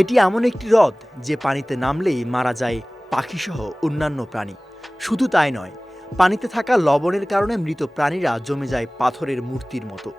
এটি এমন একটি হ্রদ যে পানিতে নামলেই মারা যায় পাখিসহ অন্যান্য প্রাণী। শুধু তাই নয়, পানিতে থাকা লবণের কারণে মৃত প্রাণীরা জমে যায় পাথরের মূর্তির মতো।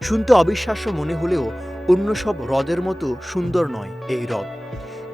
শুনতে অবিশ্বাস্য মনে হলেও অন্য সব হ্রদের মতো সুন্দর নয় এই হ্রদ।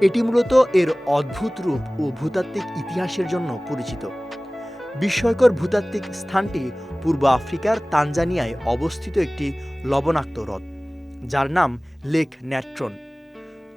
এটি মূলত এর অদ্ভুত রূপ ও ভূতাত্ত্বিক ইতিহাসের জন্য পরিচিত। বিস্ময়কর ভূতাত্ত্বিক স্থানটি পূর্ব আফ্রিকার তানজানিয়ায় অবস্থিত একটি লবণাক্ত হ্রদ, যার নাম লেক ন্যাট্রন।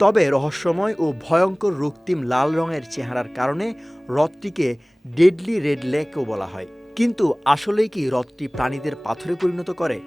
তবে রহস্যময় ও ভয়ঙ্কর রক্তিম লাল রঙের চেহারার কারণে হ্রদটিকে ডেডলি রেড লেকও বলা হয়। কিন্তু আসলেই কি হ্রদটি প্রাণীদের পাথরে পরিণত করে?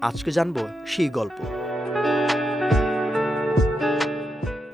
আজকে জানব সেই গল্প।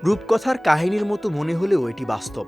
রূপকথার কাহিনীর মতো মনে হলেও এটি বাস্তব।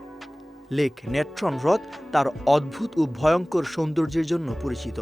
লেক নেট্রন হ্রদ তার অদ্ভুত ও ভয়ঙ্কর সৌন্দর্যের জন্য পরিচিত।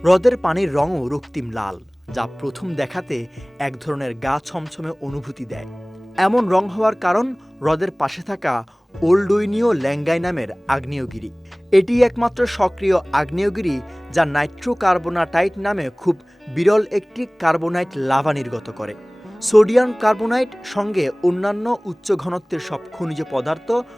হ্রদের পানির রঙও রক্তিম লাল, যা প্রথম দেখাতে এক ধরনের গা ছমছমে অনুভূতি দেয়। এমন রং হওয়ার কারণ হ্রদের পাশে থাকা ওল্ডোইনীয় ল্যাঙ্গাই নামের আগ্নেয়গিরি। এটি একমাত্র সক্রিয় আগ্নেয়গিরি যা নাইট্রোকার্বোনাটাইট নামে খুব বিরল একটি কার্বোনাইট লাভা নির্গত করে। সোডিয়াম কার্বোনাইট সঙ্গে অন্যান্য উচ্চ ঘনত্বের সব খনিজ পদার্থ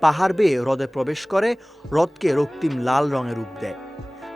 পাহাড় বেয়ে হ্রদে প্রবেশ করে, হ্রদকে রক্তিম লাল রঙের রূপ দেয়।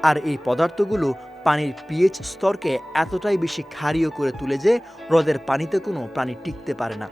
আর এই পদার্থগুলো পানির পিএইচ স্তরকে এতটাই বেশি ক্ষারীয় করে তুলে যে হ্রদের পানিতে কোনো প্রাণী টিকতে পারে না।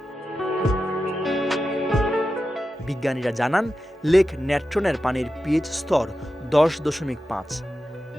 বিজ্ঞানীরা জানান, লেক ন্যাট্রনের পানির পিএইচ স্তর দশ দশমিক পাঁচ,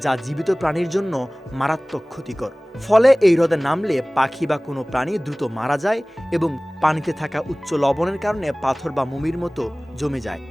যা জীবিত প্রাণীর জন্য মারাত্মক ক্ষতিকর। ফলে এই হ্রদে নামলে পাখি বা কোনো প্রাণী দ্রুত মারা যায় এবং পানিতে থাকা উচ্চ লবণের কারণে পাথর বা মুমির মতো জমে যায়।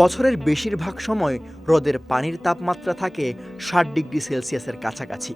বছরের বেশিরভাগ সময় হ্রদের পানির তাপমাত্রা থাকে ষাট ডিগ্রি সেলসিয়াসের কাছাকাছি।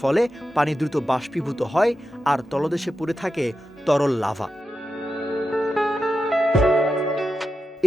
ফলে পানি দ্রুত বাষ্পীভূত হয় আর তলদেশে পড়ে থাকে তরল লাভা।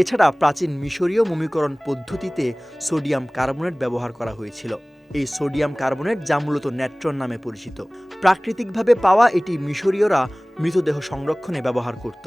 এছাড়া প্রাচীন মিশরীয় মমিকরণ পদ্ধতিতে সোডিয়াম কার্বনেট ব্যবহার করা হয়েছিল। এই সোডিয়াম কার্বনেট যা মূলত ন্যাট্রন নামে পরিচিত। প্রাকৃতিকভাবে পাওয়া এটি মিশরীয়রা মৃতদেহ সংরক্ষণে ব্যবহার করত।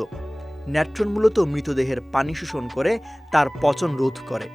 ন্যাট্রন মূলত মৃতদেহের পানি শোষণ করে, তার পচন রোধ করে।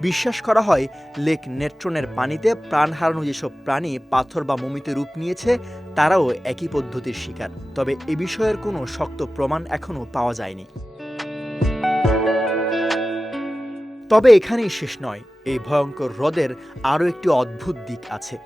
বিশ্বাস করা হয়, লেক নেট্রনের পানিতে প্রাণ হারানো যেসব প্রাণী পাথর বা মমিতে রূপ নিয়েছে, তারাও একই পদ্ধতির শিকার। তবে এ বিষয়ের কোনো শক্ত প্রমাণ এখনও পাওয়া যায়নি। তবে এখানেই শেষ নয়, এই ভয়ঙ্কর হ্রদের আরও একটি অদ্ভুত দিক আছে।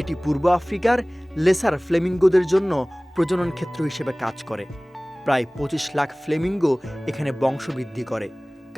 এটি পূর্ব আফ্রিকার লেসার ফ্লেমিঙ্গোদের জন্য প্রজনন ক্ষেত্র হিসেবে কাজ করে। প্রায় পঁচিশ লাখ ফ্লেমিঙ্গো এখানে বংশবৃদ্ধি করে,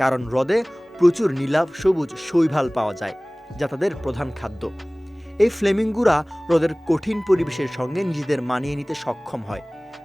কারণ হ্রদে প্রচুর নীলাভ সবুজ শৈবাল পাওয়া যায়, যা তাদের প্রধান খাদ্য। এই ফ্লেমিঙ্গুরা হ্রদের কঠিন পরিবেশের সঙ্গে নিজেদের মানিয়ে নিতে সক্ষম হয়।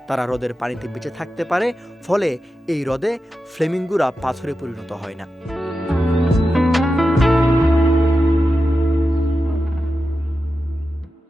তারা হ্রদের পানিতে বেঁচে থাকতে পারে, ফলে এই হ্রদে ফ্লেমিঙ্গুরা পাথরে পরিণত হয় না।